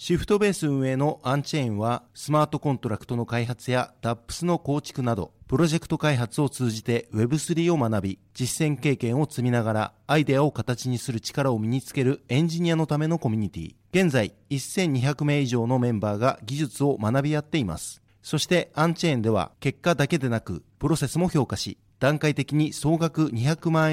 シフトベース運営のアンチェーンはスマートコントラクトの開発や DApps の構築などプロジェクト開発を通じて Web3 を学び実践経験を積みながらアイデアを形にする力を身につけるエンジニアのためのコミュニティ現在1200名以上のメンバーが技術を学び合っています。そしてアンチェーンでは結果だけでなくプロセスも評価し段階的に総額200万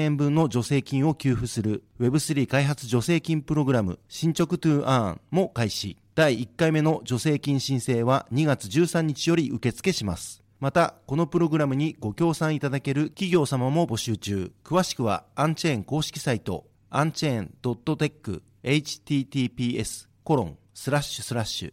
円分の助成金を給付する Web3 開発助成金プログラム進捗 to earn も開始。第1回目の助成金申請は2月13日より受付します。また、このプログラムにご協賛いただける企業様も募集中。詳しくは、アンチェーン公式サイト、アンチェーン .tech、https コロンスラッシュスラッシュ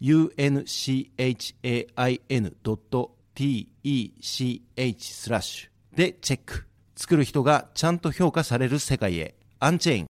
unchain.tech スラッシュ。でチェック。作る人がちゃんと評価される世界へ。アンチェーン。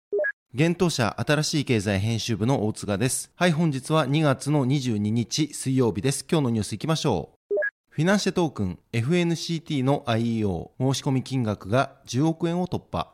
現当社新しい経済編集部の大塚です。はい、本日は2月の22日水曜日です。今日のニュースいきましょう。フィナンシェトークン FNCT の IEO 申し込み金額が10億円を突破。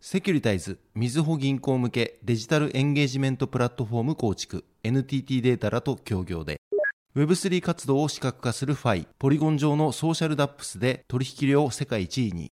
セキュリタイズ、みずほ銀行向けデジタルエンゲージメントプラットフォーム構築、NTT データらと協業で、Web3 活動を視覚化するファイ、ポリゴン上のソーシャルダップスで取引量世界1位に、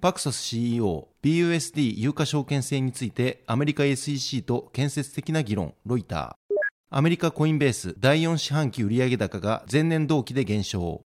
パクソス CEO、BUSD 有価証券制についてアメリカ SEC と建設的な議論、ロイター。アメリカコインベース第4四半期売上高が前年同期で減少。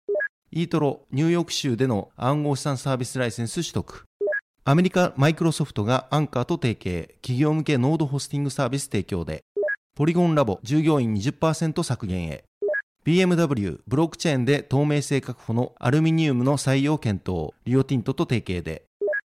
イートロ、ニューヨーク州での暗号資産サービスライセンス取得。アメリカマイクロソフトがアンカーと提携、企業向けノードホスティングサービス提供で。ポリゴンラボ、従業員20%削減へ。BMW、ブロックチェーンで透明性確保のアルミニウムの採用検討、リオティントと提携で。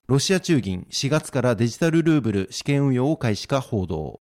ロシア中銀、4月からデジタルルーブル試験運用を開始か報道。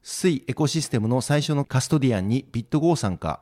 スイエコシステムの最初のカストディアンにビットゴー参加。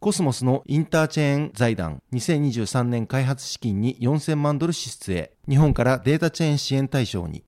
コスモスのインターチェーン財団2023年開発資金に4000万ドル支出へ。日本からデータチェーン支援対象に。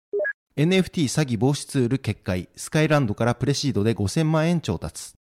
NFT 詐欺防止ツール決壊。スカイランドからプレシードで5000万円調達。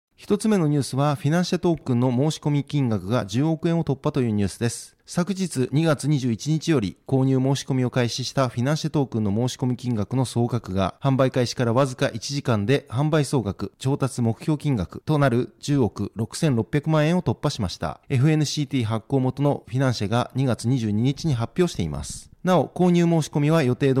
一つ目のニュースは、フィナンシェトークンの申し込み金額が10億円を突破というニュースです。昨日2月21日より購入申し込みを開始したフィナンシェトークンの申し込み金額の総額が販売開始からわずか1時間で販売総額、調達目標金額となる10億6600万円を突破しました。FNCT 発行元のフィナンシェが2月22日に発表しています。なお、購入申し込みは予定通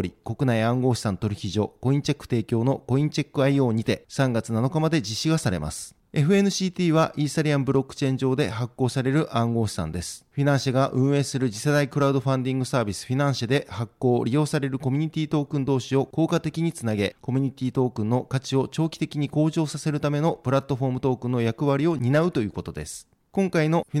り、国内暗号資産取引所コインチェック提供のコインチェック IO にて3月7日まで実施がされます。FNCT はイーサリアンブロックチェーン上で発行される暗号資産です。フィナンシェが運営する次世代クラウドファンディングサービスフィナンシェで発行、利用されるコミュニティトークン同士を効果的につなげ、コミュニティトークンの価値を長期的に向上させるためのプラットフォームトークンの役割を担うということです。今回のフィ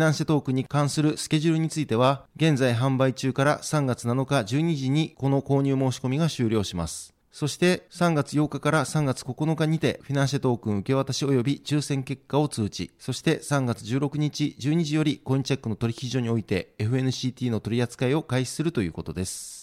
ナンシェトークに関するスケジュールについては、現在販売中から3月7日12時にこの購入申し込みが終了します。そして3月8日から3月9日にてフィナンシェトークン受け渡し及び抽選結果を通知。そして3月16日12時よりコインチェックの取引所において FNCT の取り扱いを開始するということです。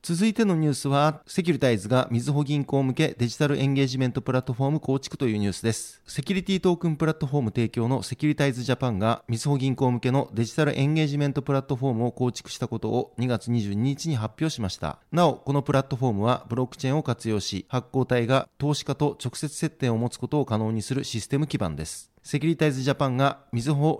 続いてのニュースは、セキュリタイズがみずほ銀行向けデジタルエンゲージメントプラットフォーム構築というニュースです。セキュリティトークンプラットフォーム提供のセキュリタイズジャパンがみずほ銀行向けのデジタルエンゲージメントプラットフォームを構築したことを2月22日に発表しました。なお、このプラットフォームはブロックチェーンを活用し、発行体が投資家と直接接点を持つことを可能にするシステム基盤です。セキュリタイズジャパンがみずほ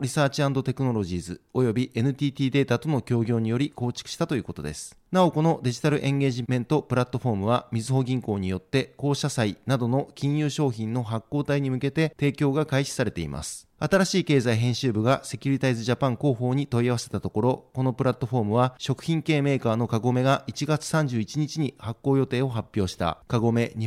リサーチテクノロジーズ及び NTT データとの協業により構築したということです。なお、このデジタルエンゲージメントプラットフォームはみずほ銀行によって公社債などの金融商品の発行体に向けて提供が開始されています。新しい経済編集部がセキュリタイズジャパン広報に問い合わせたところ、このプラットフォームは食品系メーカーのカゴメが1月31日に発行予定を発表したカゴメ日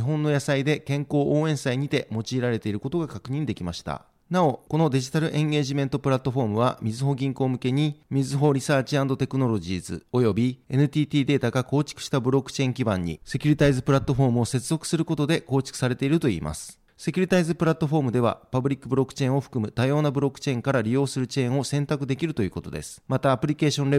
本の野菜で健康応援債にて用いられていることが確認できました。なお、このデジタルエンゲージメントプラットフォームは、みずほ銀行向けに、みずほリサーチテクノロジーズ及び NTT データが構築したブロックチェーン基盤に、セキュリタイズプラットフォームを接続することで構築されているといいます。セキュリタイズプラットフォームでは、パブリックブロックチェーンを含む多様なブロックチェーンから利用するチェーンを選択できるということです。また、アプリケーションレ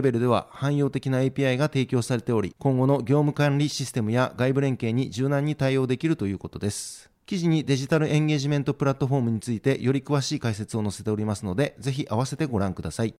ベルでは、汎用的な API が提供されており、今後の業務管理システムや外部連携に柔軟に対応できるということです。記事にデジタルエンゲージメントプラットフォームについてより詳しい解説を載せておりますので、ぜひ合わせてご覧ください。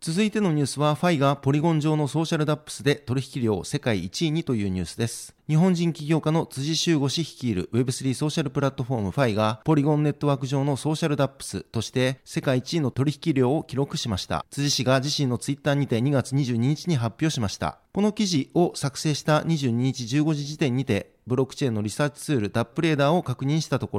続いてのニュースは、ファイがポリゴン上のソーシャルダップスで取引量世界1位にというニュースです。日本人起業家の辻修吾氏率いる Web3 ソーシャルプラットフォームファイがポリゴンネットワーク上のソーシャルダップスとして世界1位の取引量を記録しました。辻氏が自身のツイッターにて2月22日に発表しました。この記事を作成した22日15時時点にてブロックチェーンのリサーチツールダップレーダーを確認したとこ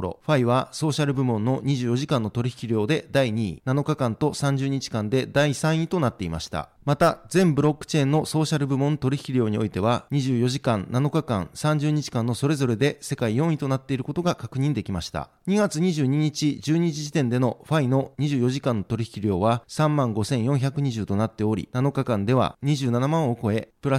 ろ、ファイはソーシャル部門の24時間の取引量で第2位、7日間と30日間で第3位となっていました。また、全ブロックチェーンのソーシャル部門取引量においては、24時間、7日間、30日間のそれぞれで世界4位となっていることが確認できました。2月22日、12時時点でのファイの24時間の取引量は35,420となっており、7日間では27万を超え、プラ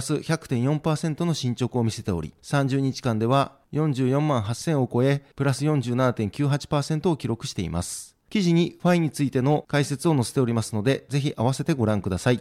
ス100.4%の進捗を見せており、30日間では44万8000を超え、プラス47.98%を記録しています。記事にファイについての解説を載せておりますので、ぜひ合わせてご覧ください。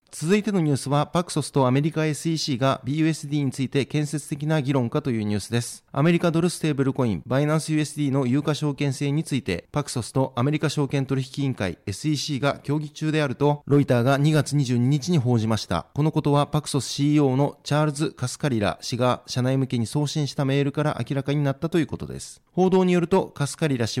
続いてのニュースは、パクソスとアメリカ SEC が BUSD について建設的な議論かというニュースです。アメリカドルステーブルコイン、バイナンス USD の有価証券制について、パクソスとアメリカ証券取引委員会 SEC が協議中であると、ロイターが2月22日に報じました。このことは、パクソス CEO のチャールズ・カスカリラ氏が社内向けに送信したメールから明らかになったということです。報道によると、カスカリラ氏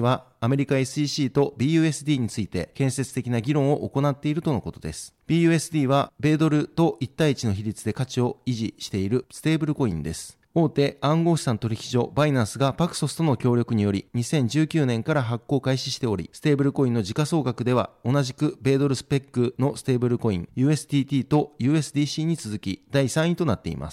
は、アメリカ SEC と BUSD について建設的な議論を行っているとのことです。BUSD は米ドルと1対1の比率で価値を維持しているステーブルコインです。大手暗号資産取引所バイナンスがパクソスとの協力により2019年から発行開始しており、ステーブルコインの時価総額では同じく米ドルスペックのステーブルコイン USDT と USDC に続き第3位となっていま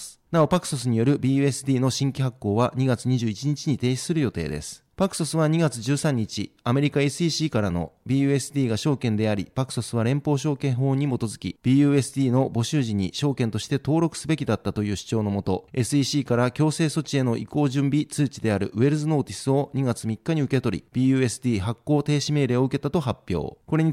す。なおパクソスによる BUSD の新規発行は2月21日に停止する予定です。パクソスは2月13日、アメリカ SEC からの BUSD が証券であり、パクソスは連邦証券法に基づき、BUSD の募集時に証券として登録すべきだったという主張のもと、SEC から強制措置への移行準備通知であるウェルズノーティスを2月3日に受け取り、BUSD 発行停止命令を受けたと発表。これに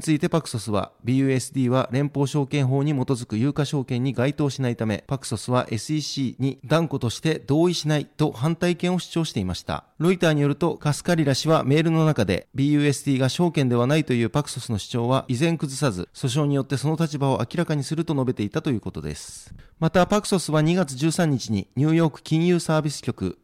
ついてパクソスは、BUSD は連邦証券法に基づく有価証券に該当しないため、パクソスは SEC に断固として同意しないと反対権を主張していました。ロイターによると、カスカリラ氏はメールの中で BUSD が証券ではないというパクソスの主張は依然崩さず、訴訟によってその立場を明らかにすると述べていたということです。また、パクソスは2月13日にニューヨーク金融サービス局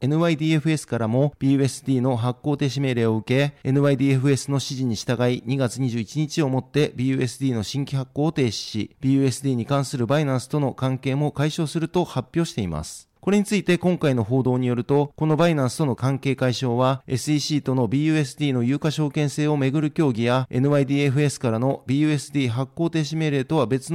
NYDFS からも BUSD の発行停止命令を受け、NYDFS の指示に従い2月21日をもって BUSD の新規発行を停止し、BUSD に関するバイナンスとの関係も解消すると発表しています。これについて今回の報道によると、このバイナンスとの関係解消は SEC との BUSD の有価証券制をめぐる協議や NYDFS からの BUSD 発行停止命令とは別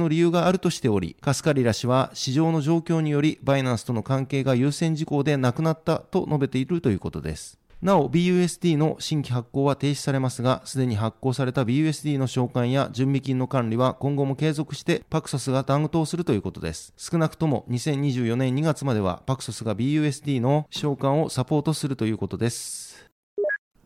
の理由があるとしており、カスカリラ氏は市場の状況によりバイナンスとの関係が優先事項でなくなったと述べているということです。なお BUSD の新規発行は停止されますが、すでに発行された BUSD の償還や準備金の管理は今後も継続してパクソスが担当するということです。少なくとも2024年2月まではパクソスが BUSD の償還をサポートするということです。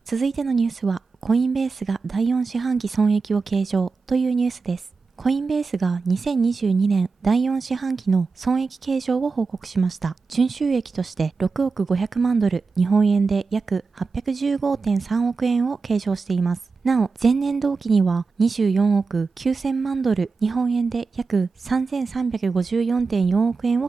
続いてのニュースは、コインベースが第4四半期損益を計上というニュースです。コインベースが2022年第4四半期の損益計上を報告しました。純収益として6億500万ドル、日本円で約815.3億円を計上しています。なお、前年同期には24億9000万ドル、日本円で約3354.4億円を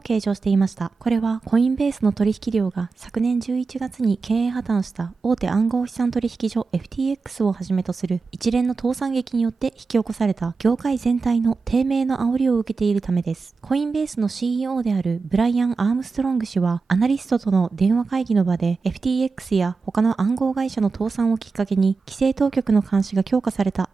計上していました。これはコインベースの取引量が昨年11月に経営破綻した大手暗号資産取引所 FTX をはじめとする一連の倒産劇によって引き起こされた業界全体の低迷の煽りを受けているためです。コインベースの CEO であるブライアン・アームストロング氏はアナリストとの電話会議の場で FTX や他の暗号会社の倒産をきっかけに規制当局の監視が強化された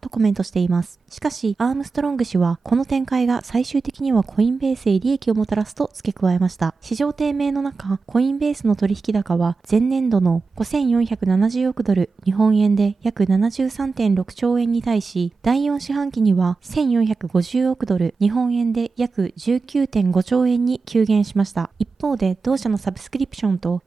とコメントしています。しかし、アームストロング氏は、この展開が最終的にはコインベースへ利益をもたらすと付け加えました。市場低迷の中、コインベースの取引高は前年度の5470億ドル、日本円で約73.6兆円に対し、第4四半期には1450億ドル、日本円で約19.5兆円に急減しました。一方で、同社のサブスクリプションと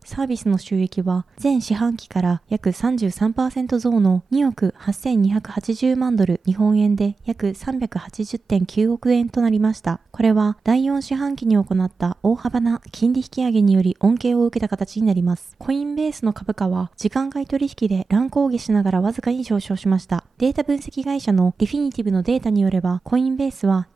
サービスの収益は、全四半期から約33%増の2億8200 280万ドル、日本円で約380.9億円となりました。これは第4四半期に行った大幅な金利引上げにより恩恵を受けた形になります。コインベースの株価は時間外取引で乱高下しながらわずかに上昇しました。データ分析会社のリフィニティブのデータによれば、コインベースは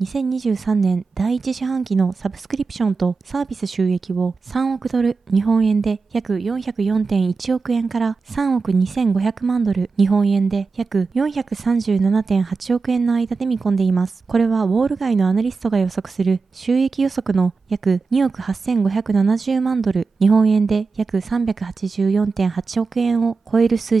2023年第1四半期のサブスクリプションとサービス収益を3億ドル、日本円で約404.1億円から3億2500万ドル、日本円で約約437.8億円の間で見込んでいます。これはウォール街のアナリストが予測する収益予測の約2億8570万ドル、日本円で約384.8億円を超える数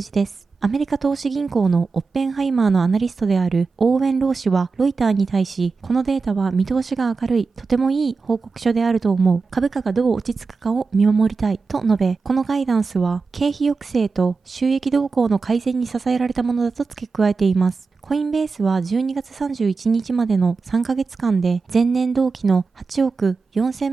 字です。アメリカ投資銀行のオッペンハイマーのアナリストであるオーウェン・ロー氏はロイターに対し、このデータは見通しが明るい、とてもいい報告書であると思う。株価がどう落ち着くかを見守りたいと述べ、このガイダンスは経費抑制と収益動向の改善に支えられたものだと付け加えています。コインベースは12月31日までの3ヶ月間で前年同期の8億4000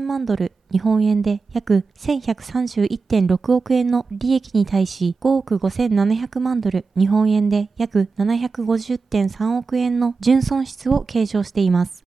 万ドル日本円で約1131.6億円の利益に対し5億5700万ドル日本円で約750.3億円の純損失を計上しています。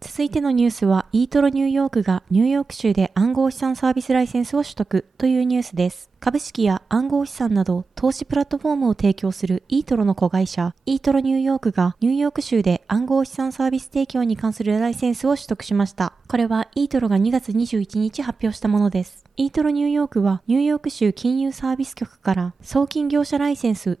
続いてのニュースは、イートロニューヨークがニューヨーク州で暗号資産サービスライセンスを取得というニュースです。株式や暗号資産など投資プラットフォームを提供するイートロの子会社、イートロニューヨークがニューヨーク州で暗号資産サービス提供に関するライセンスを取得しました。これはイートロが2月21日発表したものです。イートロニューヨークはニューヨーク州金融サービス局から送金業者ライセンス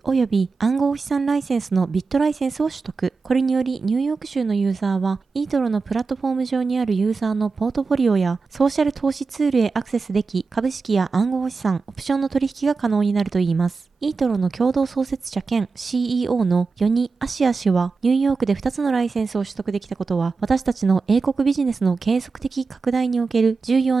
及び暗号資産ライセンスのビットライセンスを取得。これによりニューヨーク州のユーザーはイートロのプラットフォーム上にあるユーザーのポートフォリオやソーシャル投資ツールへアクセスでき株式や暗号資産、オプションの取引が可能になるといいます。イートロの共同創設者兼 CEO のヨニ・アシア氏は、ニューヨークで2つのライセンスを取得できたことは、私たちの英国ビジネスの継続的拡大における重要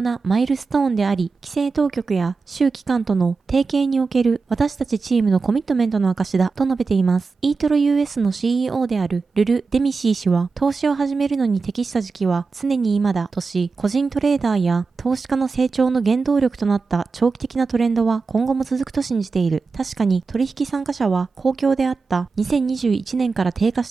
なマイルストーンであり、規制当局や州機関との提携における私たちチームのコミットメントの証だと述べています。イートロ US の CEO であるルル・デミシー氏は、投資を始めるのに適した時期は常に今だとし、個人トレーダーや投資家の成長の原動力となった長期的なトレンドは今後も続くと信じている。確かに取引参加者は公共であった2021年から低下し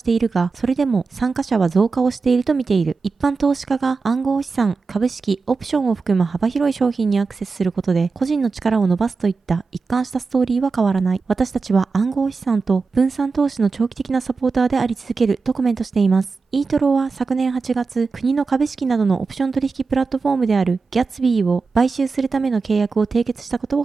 ているが、それでも参加者は増加をしていると見ている。一般投資家が暗号資産、株式、オプションを含む幅広い商品にアクセスすることで個人の力を伸ばすといった一貫したストーリーは変わらない。私たちは暗号資産と分散投資の長期的なサポーターであり続けるとコメントしています。イートロは昨年8月、国の株式などのオプション取引プラットフォームであるギャッツビーを買収するための契約を締結したことを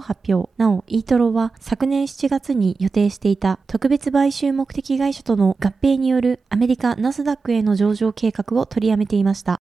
発表。なお、イートロは昨年7月に予定していた特別買収目的会社との合併によるアメリカナスダックへの上場計画を取りやめていました。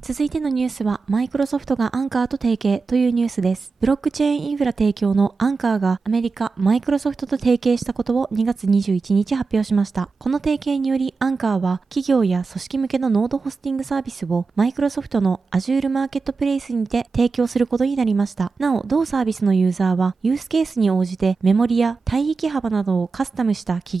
続いてのニュースは、マイクロソフトがアンカーと提携というニュースです。ブロックチェーンインフラ提供のアンカーがアメリカ、マイクロソフトと提携したことを2月21日発表しました。この提携により、アンカーは企業や組織向けのノードホスティングサービスをマイクロソフトの Azure マーケットプレイスにて提供することになりました。なお、同サービスのユーザーは、ユースケースに応じてメモリや帯域幅などをカスタムした企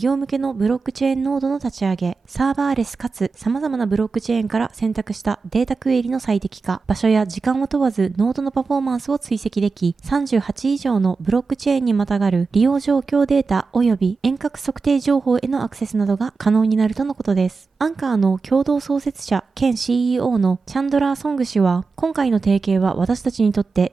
業向けのブロックチェーンノードの立ち上げ、サーバーレスかつ様々なブロックチェーンから選択したデータクエリの最適化、場所や時間を問わずノードのパフォーマンスを追跡でき、38以上のブロックチェーンにまたがる利用状況データ及び遠隔測定情報へのアクセスなどが可能になるとのことです。アンカーの共同創設者兼 CEO のチャンドラー・ソング氏は、今回の提携は私たちにとって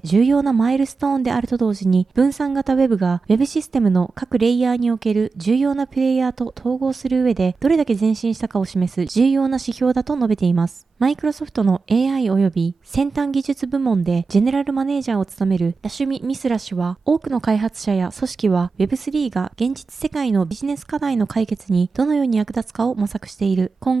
重要なマイルストーンであると同時に、分散型ウェブが Web システムの各レイヤーにおける重要なプレイヤーと統合する上で、どれだけ前進したかを示す重要な指標だと述べています。マイクロソフトの AI 及び先端技術部門でジェネラルマネージャーを務めるラシュミ・ミスラ氏は、多くの開発者や組織は Web3 が現実世界のビジネス課題の解決にどのように役立つかを模索している。今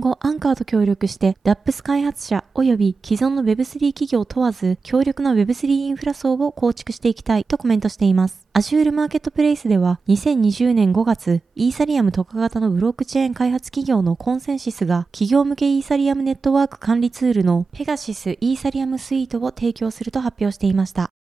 後、アンカーと協力して DAPS 開発者及び既存の Web3 企業問わず、強力な Web3 インフラ層を構築していきたいとコメントしています。Azure マーケットプレイスでは2020年5月、イーサリアム特化型のブロックチェーン開発企業のコンセンシスが企業向けイーサリアムネットワーク管理ツールのペガシスイーサリアムスイートを提供すると発表していました。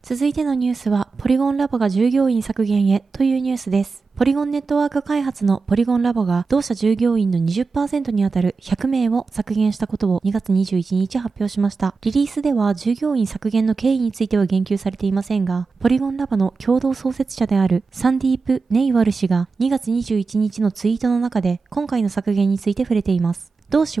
続いてのニュースは、ポリゴンラボが従業員削減へというニュースです。ポリゴンネットワーク開発のポリゴンラボが同社従業員の20%にあたる100名を削減したことを2月21日発表しました。リリースでは従業員削減の経緯については言及されていませんが、ポリゴンラボの共同創設者であるサンディープ・ネイワル氏が2月21日のツイートの中で今回の削減について触れています。同氏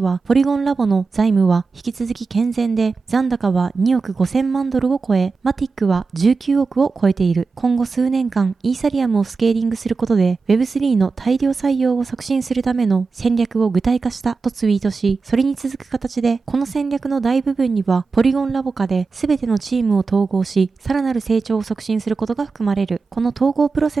はポリゴンラボの財務は引き続き健全で、残高は2億5000万ドルを超え、マティックは19億を超えている。今後数年間、イーサリアムをスケーリングすることで、Web3 の大量採用を促進するための戦略を具体化したとツイートし、それに続く形で、この戦略の大部分には、ポリゴンラボ下で全てのチームを統合し、さらなる成長を促進することが含まれる。この統合プロセ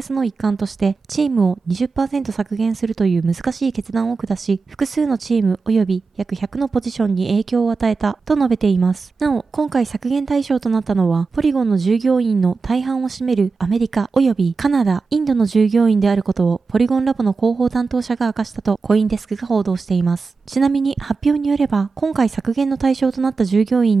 スの一環として、チームを20%削減するという難しい決断を下し、複数のチーム及び約100のポジションに影響を与えたと述べています。なお、今回削減対象となったのは、ポリゴンの従業員の大半を占めるアメリカ及びカナダ、インドの従業員であることをポリゴンラボの広報担当者が明かしたとコインデスクが報道しています。ちなみに発表によれば、今回削減の対象となった従業員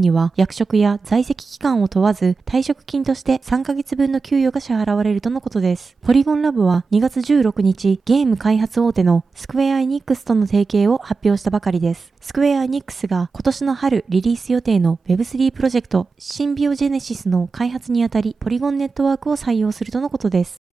には、役職や在籍期間を問わず、退職金として3ヶ月分の給与が支払われるとのことです。ポリゴンラボは2月16日、ゲーム開発大手のスクエア・エニックスとの提携を発表したばかりです。スクエア・ニックスが今年の春リリース予定の Web3 プロジェクトシンビオジェネシスの開発にあたりポリゴンネットワークを採用するとのことです。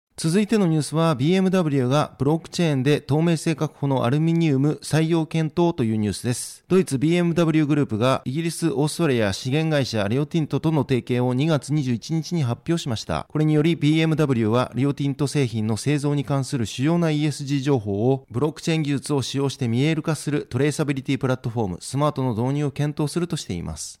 続いてのニュースは BMW がブロックチェーンで透明性確保のアルミニウム採用検討というニュースです。ドイツ BMW グループがイギリス、オーストラリア資源会社リオティントとの提携を2月21日に発表しました。これにより BMW はリオティント製品の製造に関する主要な ESG 情報をブロックチェーン技術を使用して見える化するトレーサビリティプラットフォームスマートの導入を検討するとしています。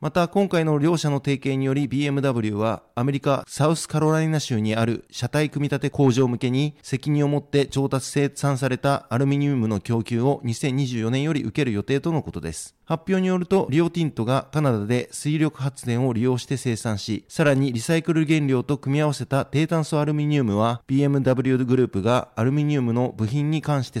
また今回の両社の提携により BMW はアメリカサウスカロライナ州にある車体組み立て工場向けに責任を持って調達生産されたアルミニウムの供給を2024年より受ける予定とのことです。発表によると、リオティントがカナダで水力発電を利用して生産し、さらにリサイクル原料と組み合わせた低炭素アルミニウムは、BMW グループがアルミニウムの部品に関して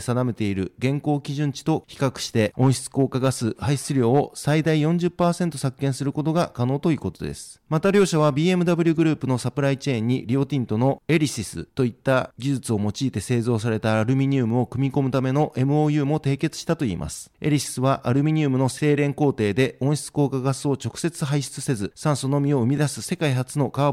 定めている現行基準値と比較して温室効果ガス排出量を最大40%削減することが可能ということです。また両社は BMW グループのサプライチェーンにリオティントのエリシスといいった技術を用いて製造されたアルミニウムを組み込むための MOU も締結したといいます。エリシスはアルミニウムの精錬工程で温室効果ガスを直接排出せず、酸素のみを生み出す世界初のカー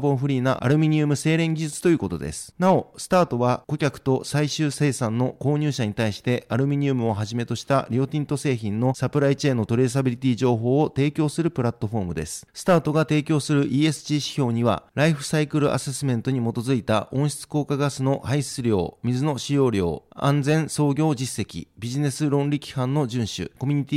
ボンフリーなアルミニウム精錬技術ということです。なお、スタートは顧客と最終生産の購入者に対してアルミニウムをはじめとしたリオティント製品のサプライチェーンのトレーサビリティ情報を提供するプラットフォームです。スタートが提供する ESG 指標には、ライフサイクルアセスメントに基づいた温室効果ガスガスの排出量、水の使用量、安全操業実績、ビジネス倫理規範の遵守、コミュニテ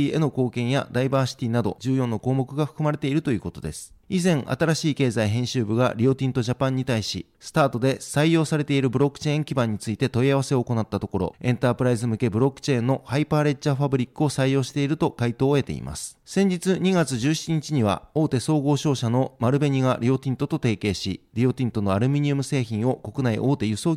ィへの貢献やダイバーシティなど14の項目が含まれているということです。以前、新しい経済編集部がリオティントジャパンに対し、スタートで採用されているブロックチェーン基盤について問い合わせを行ったところ、エンタープライズ向けブロックチェーンのハイパーレッジャーファブリックを採用していると回答を得ています。先日2月17日には、大手総合商社の丸紅がリオティントと提携し、リオティントのアルミニウム製品を国内大手輸送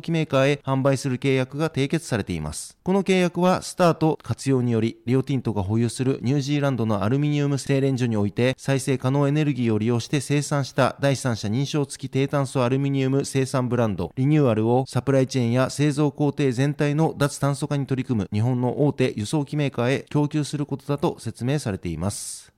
機メーカーへ販売する契約が締結されています。この契約は、スタート活用により、リオティントが保有するニュージーランドのアルミニウム精錬所において、再生可能エネルギーを利用しして生産した第三者認証付き低炭素アルミニウム生産ブランドリニューアルをサプライチェーンや製造工程全体の脱炭素化に取り組む日本の大手輸送機メーカーへ供給することだと説明されています。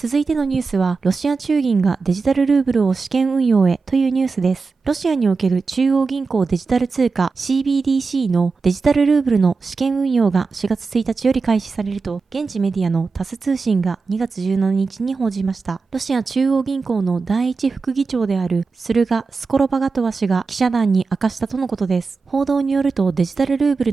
続いてのニュースは、ロシア中銀がデジタルルーブルを試験運用へというニュースです。ロシアにおける中央銀行デジタル通貨 CBDC のデジタルルーブルの試験運用が4月1日より開始されると、現地メディアのタス通信が2月17日に報じました。ロシア中央銀行の第一副議長であるスルガ・スコロバガトワ氏が記者団に明かしたとのことです。報道によるとデジタルルーブル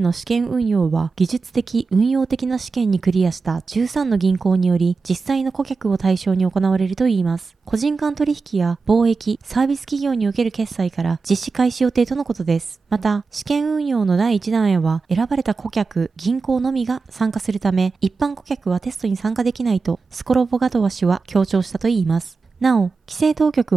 の試験運用は技術的、運用的な試験にクリアした13の銀行により実際の顧客を対象に行われるといいます。個人間取引や貿易、サービス企業における決済から実施開始予定とのことです。また、試験運用の第1弾へは選ばれた顧客、銀行のみが参加するため、一般顧客はテストに参加できないとスコロボガトワ氏は強調したといいます。なお、規制当局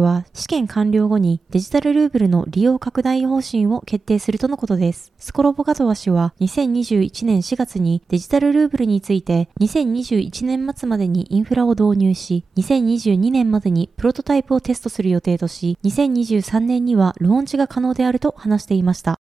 は試験完了後にデジタルルーブルの利用拡大方針を決定するとのことです。スコロボガトワ氏は2021年4月にデジタルルーブルについて2021年末までにインフラを導入し、2022年までにプロトタイプをテストする予定とし、2023年にはローンチが可能であると話していました。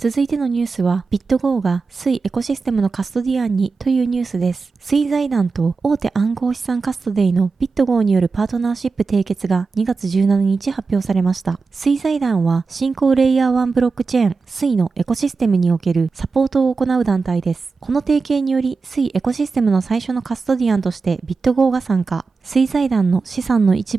続いてのニュースは、ビットゴーがスイエコシステムのカストディアンにというニュースです。スイ財団と大手暗号資産カストディのビットゴーによるパートナーシップ締結が2月17日発表されました。スイ財団は新興レイヤー1ブロックチェーンスイのエコシステムにおけるサポートを行う団体です。この提携によりスイエコシステムの最初のカストディアンとしてビットゴーが参加。スイ財団の資産の一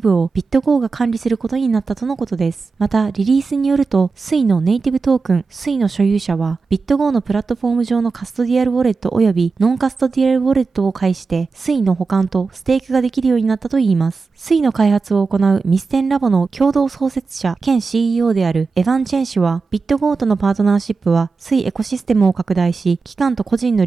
部をビットゴーが管理することになったとのことです。また、リリースによると、スイのネイティブトークン、スイの所有者は、ビットゴーのプラットフォーム上のカストディアルウォレット及びノンカストディアルウォレットを介して、 Suiの保管とステークができるようになったといいます。 Suiの開発を行うミステンラボの共同創設者兼 CEO であるエヴァン・チェン氏は、ビットゴーとのパートナーシップは、 Suiエコシステムを拡大し、機関と個人の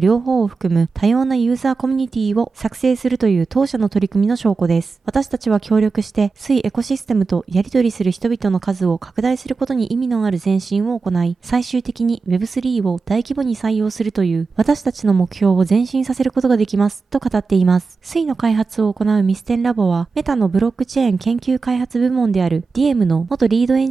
両方を含む多様なユーザーコミュニティを作成するという当社の取り組みの紹介証拠です。私たちは協力して Suiエコシステムとやり取りする人々の数を拡大することに意味のある前進を行い、最終的に Web3 を大規模に採用するという私たちの目標を前進させることができますと語っています。 Suiの開発を行うミステンラボはメタのブロックチェーン研究開発部門である DM の元リードエン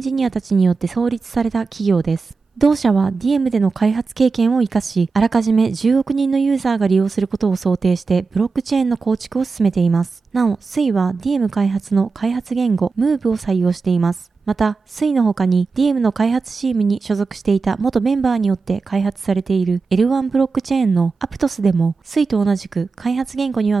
ジニアたちによって創立された企業です。同社は DM での開発経験を活かし、あらかじめ10億人のユーザーが利用することを想定してブロックチェーンの構築を進めています。なお、SUI は DM 開発の開発言語 Move を採用しています。また、SUI の他に DM の開発チームに所属していた元メンバーによって開発されている L1 ブロックチェーンの Aptos でも SUI と同じく開発言語には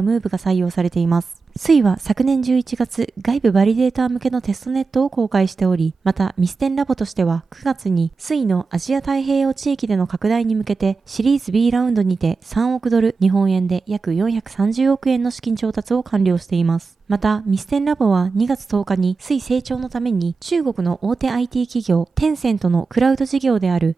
Move が採用されています。 Suiは昨年11月、外部バリデーター向けのテストネットを公開しており、またミステンラボとしては9月に Suiのアジア太平洋地域での拡大に向けてシリーズ B ラウンドにて3億ドル、日本円で約430億円の資金調達を完了しています。また、ミステンラボは2月10日に Sui成長のために中国の大手 IT 企業テンセントのクラウド事業である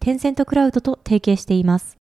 テンセントクラウドと提携しています。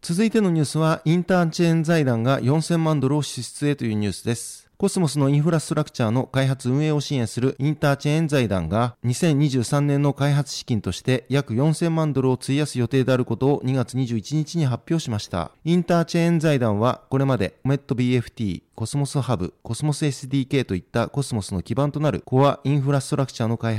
続いてのニュースは、インターチェーン財団が4000万ドルを支出へというニュースです。コスモスのインフラストラクチャーの開発運営を支援するインターチェーン財団が2023年の開発資金として約4000万ドルを費やす予定であることを2月21日に発表しました。インターチェーン財団はこれまでコメット BFT、コスモスハブ、コスモス SDK といったコスモスの基盤となるコアインフラストラクチャーの開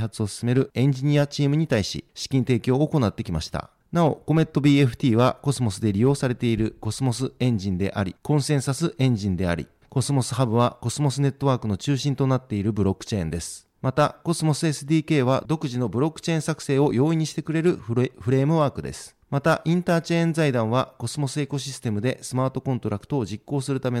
発を進めるエンジニアチームに対し資金提供を行ってきました。なお、コメット BFT はコスモスで利用されているコスモスエンジンであり、コンセンサスエンジンであり、コスモスハブはコスモスネットワークの中心となっているブロックチェーンです。また、コスモス SDK は独自のブロックチェーン作成を容易にしてくれるフレームワークです。また、インターチェーン財団はコスモスエコシステムでスマートコントラクトを実行するため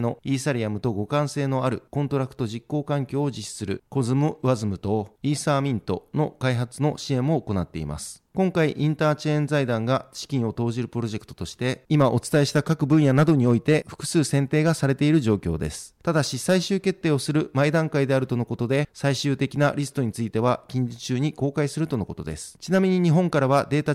のイーサリアムと互換性のあるコントラクト実行環境を実施する CosmWasm とイーサーミントの開発の支援も行っています。今回インターチェーン財団が資金を投じるプロジェクトとして今お伝えした各分野などにおいて複数選定がされている状況です。ただし最終決定をする前段階であるとのことで最終的なリストについては近日中に公開するとのことです。ちなみに日本からはデータ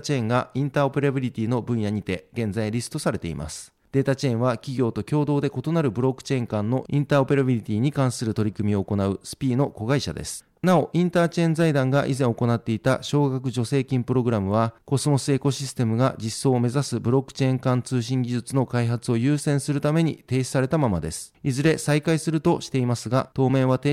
チェーンがインターオペラビリティの分野にて現在リストされています。データチェーンは企業と共同で異なるブロックチェーン間のインターオペラビリティに関する取り組みを行う Speeeの子会社です。なお、インターチェーン財団が以前行っていた少額助成金プログラムは、コスモスエコシステムが実装を目指すブロックチェーン間通信技術の開発を優先するために停止されたままです。いずれ再開するとしていますが、当面は停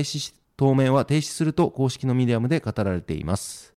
止し、当面は停止すると公式のミディアムで語られています。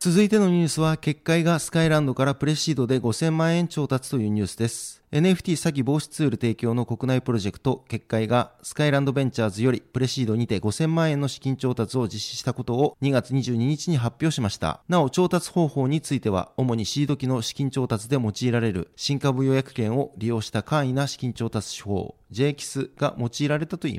続いてのニュースは、結界がスカイランドからプレシードで5000万円調達というニュースです。NFT 詐欺防止ツール提供の国内プロジェクト、結界がスカイランドベンチャーズよりプレシードにて5000万円の資金調達を実施したことを2月22日に発表しました。なお、調達方法については、主にシード機の資金調達で用いられる新株予約権を利用した簡易な資金調達手法、JKIS が用いられたといい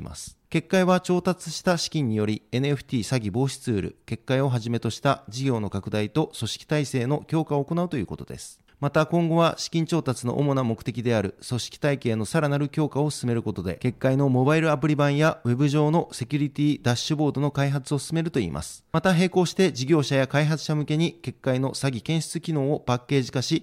ます。結界は調達した資金により NFT 詐欺防止ツール、結界をはじめとした事業の拡大と組織体制の強化を行うということです。また今後は資金調達の主な目的である組織体系のさらなる強化を進めることで、結界のモバイルアプリ版やウェブ上のセキュリティダッシュボードの開発を進めるといいます。また並行して事業者や開発者向けに結界の詐欺検出機能をパッケージ化し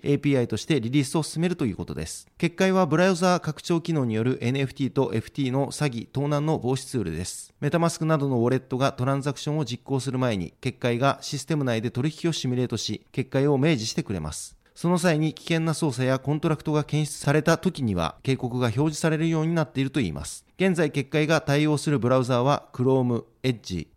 API としてリリースを進めるということです。結界はブラウザー拡張機能による NFT と FT の詐欺、盗難の防止ツールです。メタマスクなどのウォレットがトランザクションを実行する前に、結界がシステム内で取引をシミュレートし、結果を明示してくれます。その際に危険な操作やコントラクトが検出された時には警告が表示されるようになっているといいます。現在結界が対応するブラウザーは Chrome、Edge、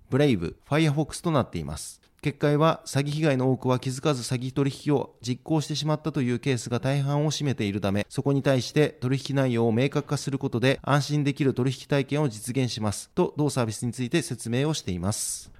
Brave、Firefox となっています。結界は詐欺被害の多くは気づかず詐欺取引を実行してしまったというケースが大半を占めているため、そこに対して取引内容を明確化することで安心できる取引体験を実現しますと同サービスについて説明をしています。